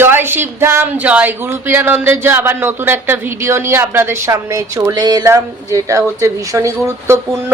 জয় শিবধাম, জয় গুরু পীরানন্দের জয়। আবার নতুন একটা ভিডিও নিয়ে আপনাদের সামনে চলে এলাম, যেটা হচ্ছে ভীষণই গুরুত্বপূর্ণ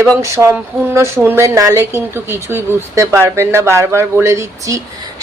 এবং সম্পূর্ণ শুনবেন, নালে কিন্তু কিছুই বুঝতে পারবেন না। বারবার বলে দিচ্ছি,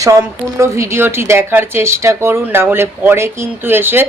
সম্পূর্ণ ভিডিওটি দেখার চেষ্টা করুন, না হলে পরে কিন্তু এসে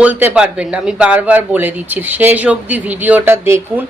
বলতে পারবেন না। আমি বারবার বলে দিচ্ছি, শেষ অবধি ভিডিওটা দেখুন,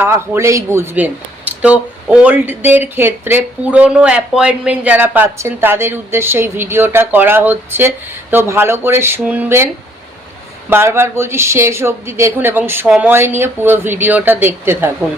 তাহলেই বুঝবেন। তো ওল্ডদের ক্ষেত্রে পুরনো অ্যাপয়েন্টমেন্ট যারা পাচ্ছেন, তাদের উদ্দেশ্যে এই ভিডিওটা করা হচ্ছে। তো ভালো করে শুনবেন। বারবার বলছি, শেষ অবধি দেখুন এবং সময় নিয়ে পুরো ভিডিওটা দেখতে থাকুন।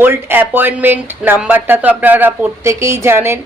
ওল্ড অ্যাপয়েন্টমেন্ট নাম্বারটা তো আপনারা প্রত্যেকেই জানেন,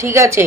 ঠিক আছে?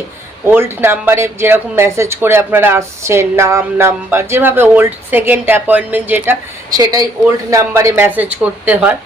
ওল্ড নাম্বারে যেরকম মেসেজ করে আপনারা আসছেন, নাম নাম্বার যেভাবে ওল্ড সেকেন্ড অ্যাপয়েন্টমেন্ট যেটা, সেটাই ওল্ড নাম্বারে মেসেজ করতে হয়।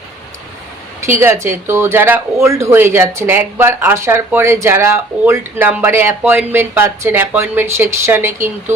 ঠিক আছে, তো যারা ওল্ড হয়ে যাচ্ছেন, একবার আসার পরে যারা ওল্ড নাম্বারে অ্যাপয়েন্টমেন্ট পাচ্ছেন অ্যাপয়েন্টমেন্ট সেকশানে কিন্তু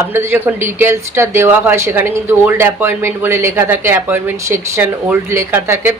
আপনাদের যখন ডিটেলসটা দেওয়া হয়, সেখানে কিন্তু ওল্ড অ্যাপয়েন্টমেন্ট বলে লেখা থাকে অ্যাপয়েন্টমেন্ট সেকশন ওল্ড লেখা থাকে।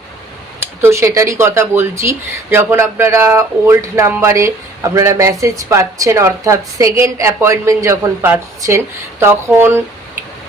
তো সেটারই কথা বলছি, যখন আপনারা ওল্ড নাম্বারে আপনারা মেসেজ পাচ্ছেন, অর্থাৎ সেকেন্ড অ্যাপয়েন্টমেন্ট যখন পাচ্ছেন, তখন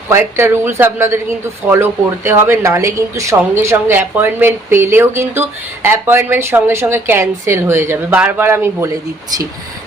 কয়েকটা রুলস আপনাদের কিন্তু ফলো করতে হবে। নালে কিন্তু সঙ্গে সঙ্গে অ্যাপয়েন্টমেন্ট পেলেও কিন্তু অ্যাপয়েন্টমেন্ট সঙ্গে সঙ্গে ক্যান্সেল হয়ে যাবে। বারবার আমি বলে দিচ্ছি।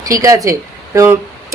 ঠিক আছে? তো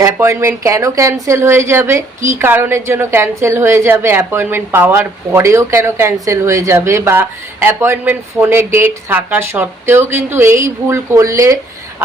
অ্যাপয়েন্টমেন্ট কেন ক্যান্সেল হয়ে যাবে? কি কারণের জন্য ক্যান্সেল হয়ে যাবে? অ্যাপয়েন্টমেন্ট পাওয়ার পরেও কেন ক্যান্সেল হয়ে যাবে? বা অ্যাপয়েন্টমেন্ট ফোনে ডেট থাকা সত্ত্বেও কিন্তু এই ভুল করলে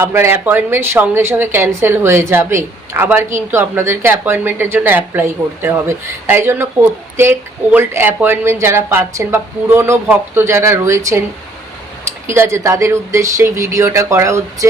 আপনার অ্যাপয়েন্টমেন্ট সঙ্গে সঙ্গে ক্যান্সেল হয়ে যাবে। আবার কিন্তু আপনাদেরকে অ্যাপয়েন্টমেন্টের জন্য অ্যাপ্লাই করতে হবে। তাই জন্য প্রত্যেক ওল্ড অ্যাপয়েন্টমেন্ট যারা পাচ্ছেন বা পুরনো ভক্ত যারা রয়েছেন, ঠিক আছে, তাদের উদ্দেশ্যেই ভিডিওটা করা হচ্ছে।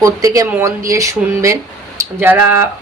প্রত্যেকে মন দিয়ে শুনবেন। যারা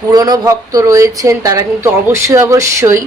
পুরনো ভক্ত রয়েছেন, তারা কিন্তু অবশ্যই অবশ্যই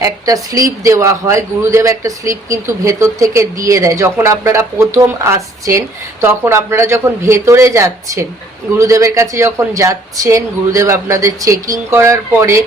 একটা স্লিপ দেওয়া হয়। গুরুদেব একটা স্লিপ কিন্তু ভেতর থেকে দিয়ে দেয়। যখন আপনারা প্রথম আসছেন, তখন আপনারা যখন ভেতরে যাচ্ছেন, গুরুদেবের কাছে যখন যাচ্ছেন, গুরুদেব আপনাদের চেকিং করার পরে,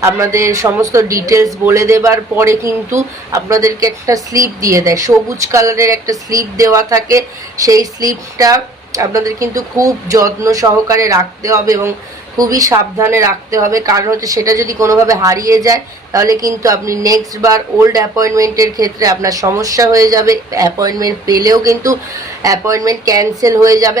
আপনাদের সমস্ত ডিটেলস বলে দেবার পরে কিন্তু আপনাদেরকে একটা স্লিপ দিয়ে দেয়। সবুজ কালারের একটা স্লিপ দেওয়া থাকে। সেই স্লিপটা আপনাদের কিন্তু খুব যত্ন সহকারে রাখতে হবে এবং খুবই সাবধানে রাখতে হবে। কারণ হচ্ছে সেটা যদি কোনোভাবে হারিয়ে যায়, তাহলে কিন্তু আপনি নেক্সট বার ওল্ড অ্যাপয়েন্টমেন্টের ক্ষেত্রে আপনার সমস্যা হয়ে যাবে। অ্যাপয়েন্টমেন্ট পেলেও কিন্তু অ্যাপয়েন্টমেন্ট ক্যান্সেল হয়ে যাবে।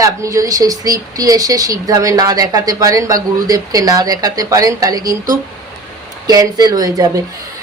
আপনি যদি সেই স্লিপটি এসে শিবধামে না দেখাতে পারেন বা গুরুদেবকে না দেখাতে পারেন, তাহলে কিন্তু ক্যান্সেল হয়ে যাবে।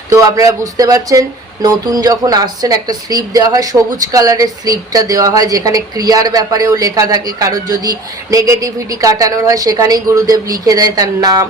তো আপনারা বুঝতে পারছেন নতুন যখন আসছেন, একটা স্লিপ দেওয়া হয়, সবুজ কালারের স্লিপটা দেওয়া হয়, যেখানে ক্রিয়ার ব্যাপারেও লেখা থাকে। কারোর যদি নেগেটিভিটি কাটানোর হয়, সেখানেই গুরুদেব লিখে দেয় তার নাম।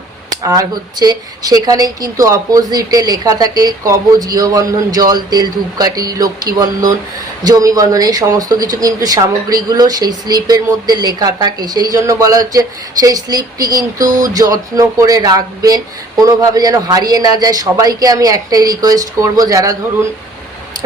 আর হচ্ছে সেখানে কিন্তু অপোজিটে লেখা থাকে কবচ গৃহবন্ধন, জল, তেল, ধূপকাঠি লক্ষ্মীবন্ধন জমি বন্ধন, এই সমস্ত কিছু কিন্তু সামগ্রীগুলো সেই স্লিপের মধ্যে লেখা থাকে। সেই জন্য বলা হচ্ছে সেই স্লিপটি কিন্তু যত্ন করে রাখবেন, কোনোভাবে যেন হারিয়ে না যায়। সবাইকে আমি একটাই রিকোয়েস্ট করব, যারা ধরুন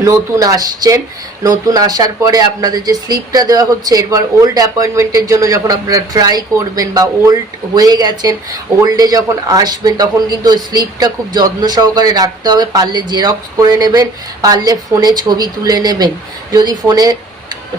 নতুন আসছেন। নতুন আসার পরে আপনাদের যে স্লিপটা দেওয়া হচ্ছে, এরপর ওল্ড অ্যাপয়েন্টমেন্টের জন্য যখন আপনারা ট্রাই করবেন বা ওল্ড হয়ে গেছেন ওল্ডে যখন আসবেন, তখন কিন্তু ওই স্লিপটা খুব যত্ন সহকারে রাখতে হবে। পারলে জেরক্স করে নেবেন, পারলে ফোনে ছবি তুলে নেবেন। যদি ফোনে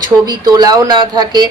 ছবি তোলাও না থাকে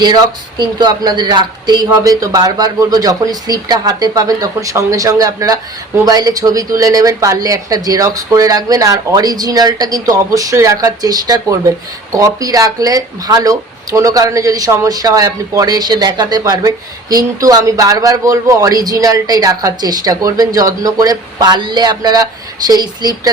জেরক্স কিন্তু আপনাদের রাখতেই হবে। তো বারবার বলব, যখনই স্লিপটা হাতে পাবেন, তখন সঙ্গে সঙ্গে আপনারা মোবাইলে ছবি তুলে নেবেন, পারলে একটা জেরক্স করে রাখবেন, আর অরিজিনালটা কিন্তু অবশ্যই রাখার চেষ্টা করবেন। কপি রাখলে ভালো, কোনো কারণে যদি সমস্যা হয়, আপনি পরে এসে দেখাতে পারবেন। কিন্তু আমি বারবার বলব অরিজিনালটাই রাখার চেষ্টা করবেন, যত্ন করে পারলে আপনারা সেই স্লিপটা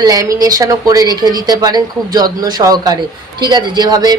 ল্যামিনেশনও করে রেখে দিতে পারেন, খুব যত্ন সহকারে। ঠিক আছে? যেভাবে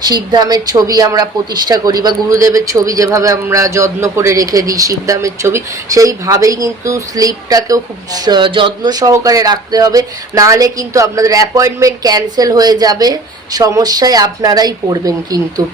শিবধামের ছবি আমরা প্রতিষ্ঠা করি বা গুরুদেবের ছবি যেভাবে আমরা যত্ন করে রেখে দিই শিবধামের ছবি, সেইভাবেই কিন্তু স্লিপটাকেও খুব যত্ন সহকারে রাখতে হবে। নাহলে কিন্তু আপনাদের অ্যাপয়েন্টমেন্ট ক্যান্সেল হয়ে যাবে। সমস্যায় আপনারাই পড়বেন কিন্তু।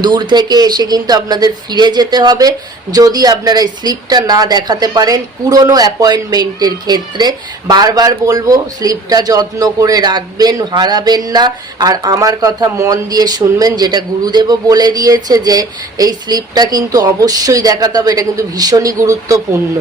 দূর থেকে এসে কিন্তু আপনাদের ফিরে যেতে হবে। যদি আপনারা স্লিপটা না দেখাতে পারেন, পুরনো অ্যাপয়েন্টমেন্টের ক্ষেত্রে বারবার বলব, স্লিপটা যত্ন করে রাখবেন, হারাবেন না। আর আমার কথা মন দিয়ে শুনবেন, যেটা গুরুদেবও বলে দিয়েছে যে, এই স্লিপটা কিন্তু অবশ্যই দেখাতে হবে, এটা কিন্তু ভীষণই গুরুত্বপূর্ণ।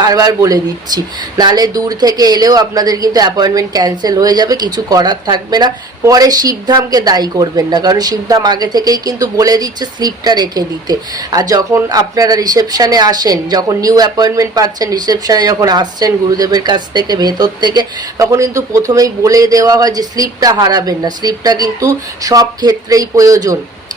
বারবার বলে দিচ্ছি। নালে দূর থেকে এলেও আপনাদের কিন্তু অ্যাপয়েন্টমেন্ট ক্যান্সেল হয়ে যাবে, কিছু করার থাকবে না। পরে শিবধামকে দায়ী করবেন না, কারণ শিবধাম আগে থেকেই কিন্তু বলে দিচ্ছে স্লিপটা রেখে দিতে। আর যখন আপনারা রিসেপশানে আসেন, যখন নিউ অ্যাপয়েন্টমেন্ট পাচ্ছেন রিসেপশানে যখন আসছেন গুরুদেবের কাছ থেকে, ভেতর থেকে, তখন কিন্তু প্রথমেই বলে দেওয়া হয় যে স্লিপটা হারাবেন না। স্লিপটা কিন্তু সব ক্ষেত্রেই প্রয়োজন।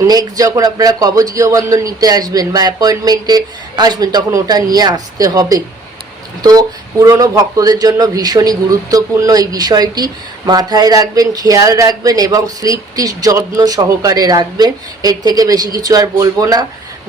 নেক্সট যখন আপনারা কবচ গৃহবন্ধন নিতে আসবেন বা অ্যাপয়েন্টমেন্টে আসবেন, তখন ওটা নিয়ে আসতে হবে। তো পুরনো ভক্তদের জন্য ভীষণই গুরুত্বপূর্ণ এই বিষয়টি। মাথায় রাখবেন, খেয়াল রাখবেন এবং স্লিপটি যত্ন সহকারে রাখবেন। এর থেকে বেশি কিছু আর বলব না।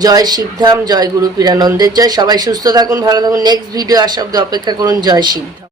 জয় শিবধাম, জয় গুরু পীরানন্দের, জয় সবাই সুস্থ থাকুন, ভালো থাকুন। নেক্সট ভিডিও আসা অব্দি অপেক্ষা করুন। জয় শিবধাম।